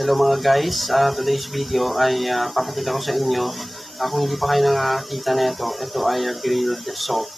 Hello mga guys, uh, today's video ay uh, papakita ko sa inyo uh, kung hindi pa kayo nakakita na ito, ito ay uh, grilled salt.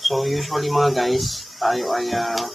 So usually mga guys, tayo ay uh,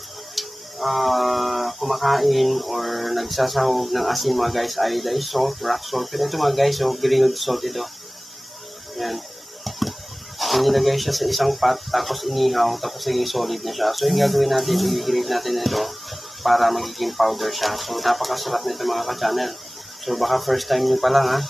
uh, kumakain or nagsasahog ng asin mga guys ay dahil salt, rock salt. Pero ito mga guys, so grilled salt ito. Yan. So, nilagay siya sa isang pot, tapos inihaw, tapos naging solid na siya. So yung gagawin natin, i-grill natin ito para magiging powder siya. So, napakasarap nito mga ka-channel. So, baka first time nyo pa lang ha.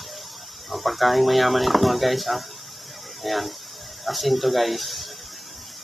Ang pagkain mayaman ito mga guys ha. Ayan. Asin to guys.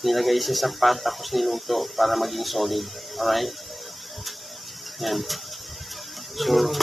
Nilagay siya sa pot tapos niluto para maging solid. Alright? Ayan. So,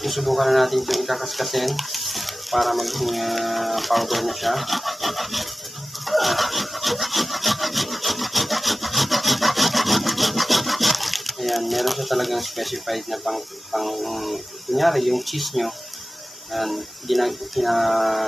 isubukan na natin itong ikakaskasin para maging uh, powder na siya. Ayan, meron siya talagang specified na pang, pang kunyari, yung cheese nyo, ayan, ginag, gina,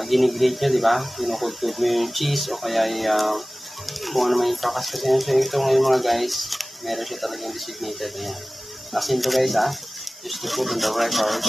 ginigrate nyo, di ba? Mo yung cheese o kaya uh, kung ano man yung kakas. Kasi so, ito ngayon mga guys, meron siya talagang designated. Ayan. Asin to guys ha, just to put on the record.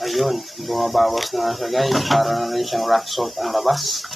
Ayun, bumabawas na nga siya guys. Para na rin siyang rock salt ang labas.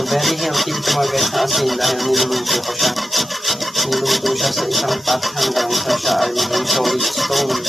So very healthy ito mga guys na asin dahil niluluto ko siya. Niluto siya sa isang pot hanggang sa siya ay maging solid stone.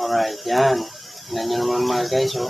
Alright, yan. Tingnan nyo naman mga guys, oh.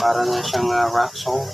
Para na siyang uh, rock salt.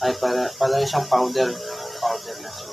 Ay, para, para na siyang powder. Powder na siya.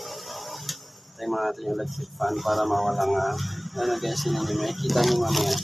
Tayo mga natin yung electric fan para mawalang, uh, yun nyo. Makikita nyo mamaya.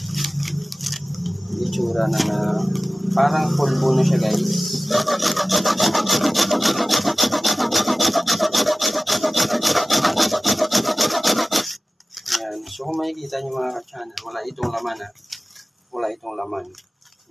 Itsura na na, parang pulbo na siya guys. Ayan. So kung makikita nyo mga ka-channel, wala itong laman ha. Wala itong laman.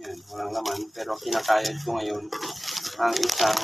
Yan, walang laman. Pero kinakayod ko ngayon ang isang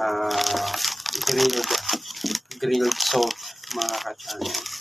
uh, grilled, grilled salt mga ka-channel.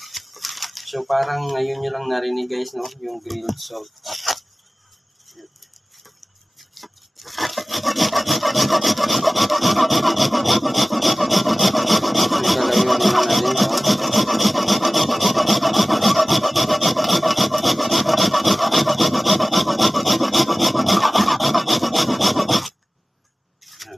So parang ngayon nyo lang narinig guys no, yung grilled salt. So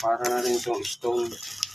para na rin itong stone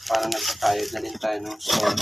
para nagkakayod na rin tayo ng salt.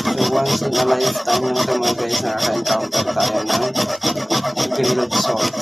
So once in a lifetime lang ito mga guys nakaka-encounter tayo ng grilled salt.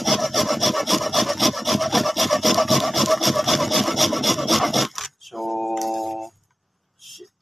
So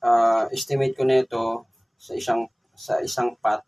uh, estimate ko nito sa isang sa isang pot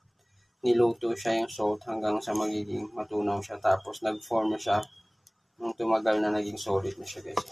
niluto siya yung salt hanggang sa magiging matunaw siya tapos nag-form na siya nung tumagal na naging solid na siya guys.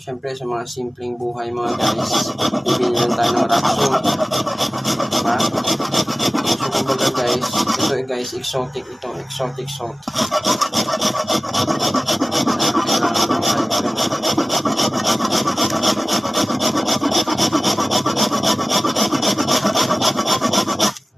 Syempre sa mga simpleng buhay mga guys, bibili lang tayo ng rock. Diba? So, kumbaga guys, ito eh guys, exotic ito, exotic salt.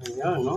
Ayan, no?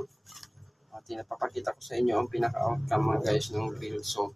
At pinapakita ko sa inyo ang pinaka-outcome mga guys ng grilled salt.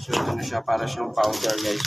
So, na siya para siyang powder guys.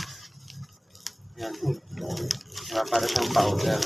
Ayan. Diba, para siyang powder.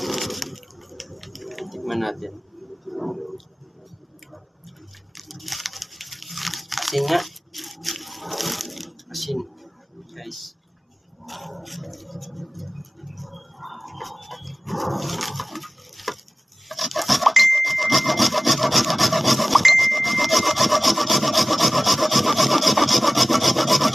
Tikman natin. Asin nga. Asin. Guys.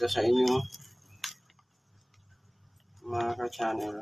dito sa inyo mga ka-channel.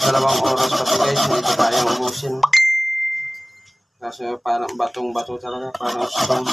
dalawang oras pati guys hindi ko kaya ubusin kasi parang batong-bato talaga, parang stone.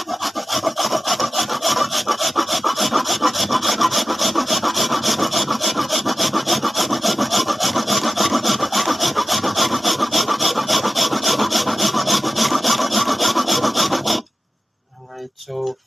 Alright, so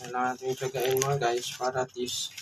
kailangan natin tsagain mga guys para at least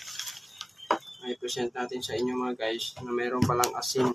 may present natin sa inyo mga guys na mayroon palang asin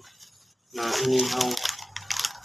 na inihaw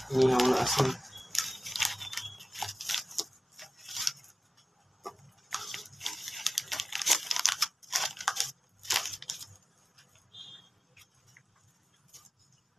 inihaw na asin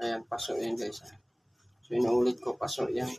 ayan paso yan guys ah. so inuulit ko paso yan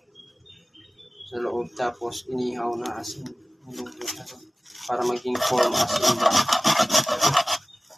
sa loob tapos inihaw na asin niluto siya doon para maging form asin ba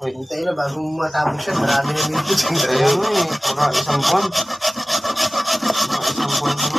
Wait, Hintayin na bago matapos yan. Marami na kaya nga eh, para isang buwan. Para isang buwan na lang.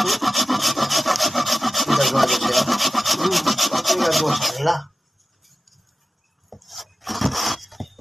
Ginagawa ko siya. Hmm. Ano ginagawa sa kanila?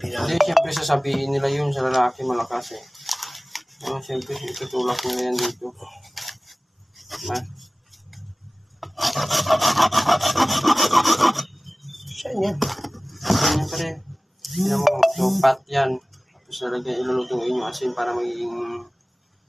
Pinag Hindi, siyempre sasabihin nila yun sa lalaki malakas eh. Ano, siyempre, itutulak nila yan dito. Ma, Saan yan? ganyan pa rin. Tignan mo, tupat yan. Tapos lalagyan, ilulutuin yung asin para magiging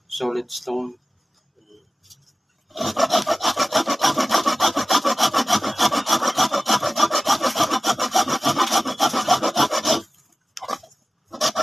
solid stone.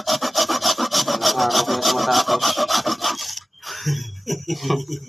Ilang araw ko na ito matapos. Hirap eh. Sabi ko dito. Ayaw ko dyan.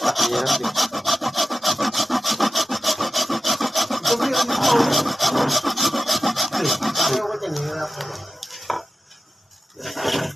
Hirap ako.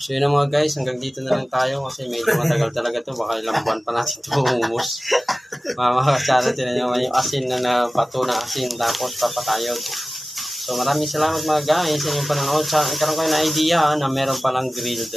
So yun na mga guys, hanggang dito na lang tayo kasi medyo matagal talaga to baka ilang buwan pa natin ito umumos. Mamakatsara din na yung asin na nabato na asin tapos papatayod. So maraming salamat mga guys sa inyong panonood. Sa nagkaroon kayo na idea na meron palang grilled.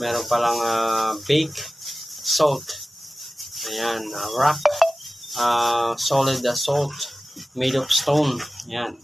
Meron palang ah, baked salt. Ayan, ah, rock. ah, solid ah, salt made of stone. Ayan.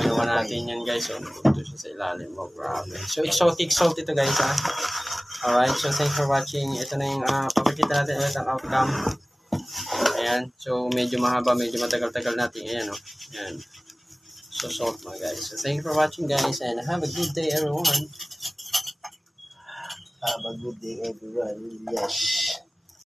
Ginawa natin yan guys. So, ito siya sa ilalim. Oh, grabe. So, exotic salt ito guys ha. Alright. So, thanks for watching. Ito na yung uh, papakita natin ulit ang outcome. Ayan. So, medyo mahaba, medyo matagal-tagal natin. Ayan o. Oh. Ayan. So, salt mga guys. So, thank you for watching guys and have a good day everyone. Have a good day everyone. Yes.